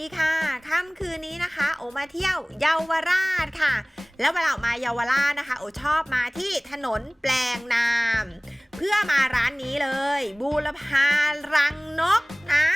ดีค่ะค่ำคืนนี้นะคะ โอมาเที่ยวเยาวราชค่ะ แล้วเวลาออกมาเยาวราชนะคะ โอชอบมาที่ถนนแปลงนาม เพื่อมาร้านนี้เลย บูรพารังนกนะ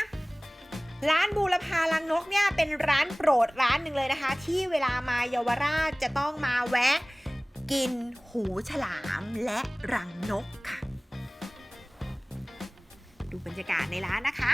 ร้านบูรพารังนกเนี่ยเป็นร้านโปรดร้านหนึ่งเลยนะคะ ที่เวลามาเยาวราชจะต้องมาแวะ กินหูฉลามและรังนกค่ะ ดูบรรยากาศในร้านนะคะ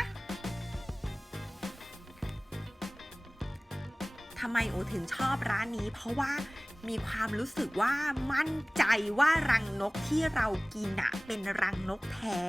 ทำไมโอถึงชอบร้านนี้ เพราะว่ามีความรู้สึกว่ามั่นใจว่ารังนกที่เรากินอะเป็นรังนกแท้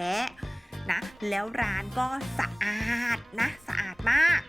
นะ แล้วร้านก็สะอาดนะ สะอาดมาก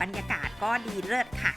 บรรยากาศก็ดีเลิศค่ะ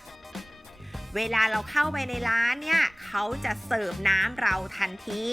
เวลาเราเข้าไปในร้านเนี่ย เขาจะเสิร์ฟน้ำเราทันที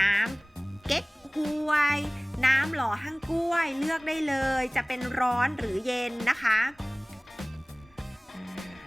น้ำเก๊กฮวย น้ำหล่อหั่งกล้วยเลือกได้เลย จะเป็นร้อนหรือเย็นนะคะ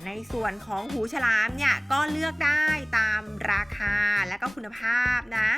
ในส่วนของหูฉลามเนี่ยก็เลือกได้ตามราคาและก็คุณภาพนะ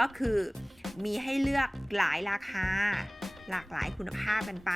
ก็คือมีให้เลือกหลายราคา หลากหลายคุณภาพกันไป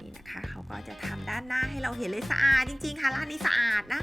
นี่นะคะเขาก็จะทำด้านหน้าให้เราเห็นเลยสะอาดจริงๆค่ะร้านนี้สะอาดนะ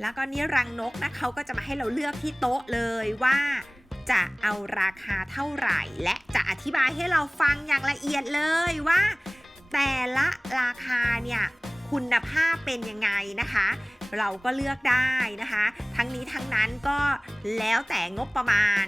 แล้วก็นี่รังนกนะเขาก็จะมาให้เราเลือกที่โต๊ะเลยว่าจะเอาราคาเท่าไหร่ และจะอธิบายให้เราฟังอย่างละเอียดเลยว่า แต่ละราคาเนี่ยคุณภาพเป็นยังไงนะคะ เราก็เลือกได้นะคะ ทั้งนี้ทั้งนั้นก็แล้วแต่งบประมาณ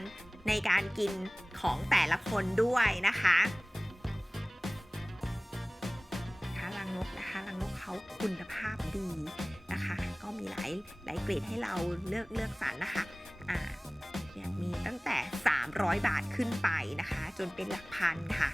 ในการกินของแต่ละคนด้วยนะคะคะรังนกนะคะรังนกเขาคุณภาพดีนะคะ ก็มีหลายหลายเกรดให้เราเลือกเลือกสรรนะคะอ่าเนี่ยมีตั้งแต่ 300 บาทขึ้นไปนะคะ จนเป็นหลักพันค่ะ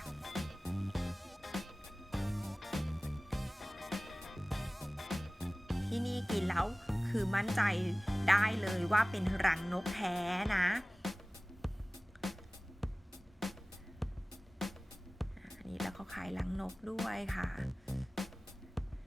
ที่นี่กินแล้วคือมั่นใจได้เลยว่าเป็นรังนกแท้นะนนี้แล้วเขาขายรังนกด้วยค่ะ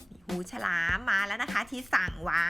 มีหูฉลามมาแล้วนะคะที่สั่งไว้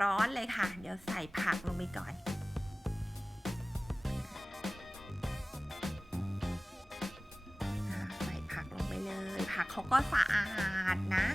ร้อนๆเลยค่ะ เดี๋ยวใส่ผักลงไปก่อนใส่ผักลงไปเลย ผักเขาก็สะอาดนะ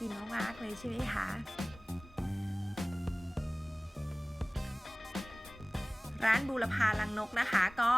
กินมากๆเลยใช่ไหมคะ ร้านบูรพาลังนกนะคะก็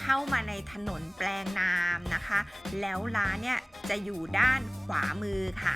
เข้ามาในถนนแปลงนามนะคะ แล้วร้านเนี่ยจะอยู่ด้านขวามือค่ะ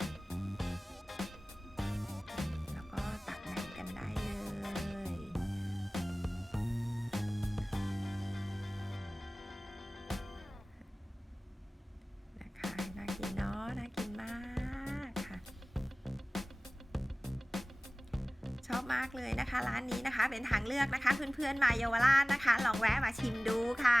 มากเลยนะคะ ร้านนี้นะคะ เป็นทางเลือกนะคะ เพื่อนๆมาเยาวราชนะคะ ลองแวะมาชิมดูค่ะ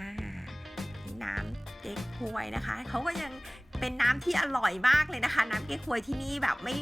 อ่านี่น้ำเก๊กฮวยนะคะเขาก็ยังเป็นน้ำที่อร่อยมากเลยนะคะ น้ำเก๊กฮวยที่นี่แบบไม่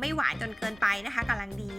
ไม่หวานจนเกินไปนะคะกำลังดี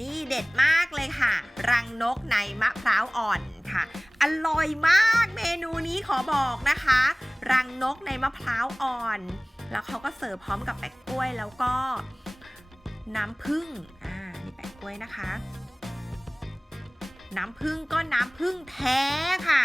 นี่เด็ดมากเลยค่ะ รังนกในมะพร้าวอ่อนค่ะ อร่อยมากเมนูนี้ขอบอกนะคะ รังนกในมะพร้าวอ่อน แล้วเขาก็เสิร์ฟพร้อมกับแปะกล้วยแล้วก็ น้ำผึ้งอ่านี่แปะกล้วยนะคะ น้ำผึ้งก็น้ำผึ้งแท้ค่ะ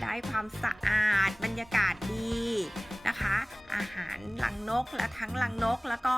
ได้ความสะอาดบรรยากาศดีนะคะ อาหารลังนกและทั้งลังนกแล้วก็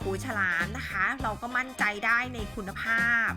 หูฉลามนะคะ เราก็มั่นใจได้ในคุณภาพ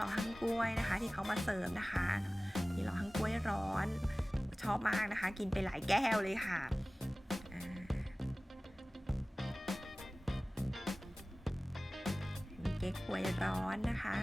อันนี้น้ำหล่อฮังกล้วยนะคะ ที่เขามาเสิร์ฟนะคะนี่หล่อฮังกล้วยร้อน ชอบมากนะคะ กินไปหลายแก้วเลยค่ะมีเก๊กฮวยร้อนนะคะ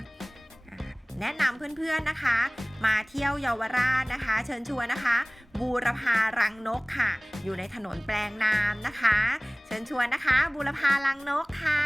แนะนำเพื่อนๆนะคะ มาเที่ยวเยาวราชนะคะ เชิญชวนนะคะ บูรพารังนกค่ะ อยู่ในถนนแปลงนามนะคะ เชิญชวนนะคะ บูรพารังนกค่ะ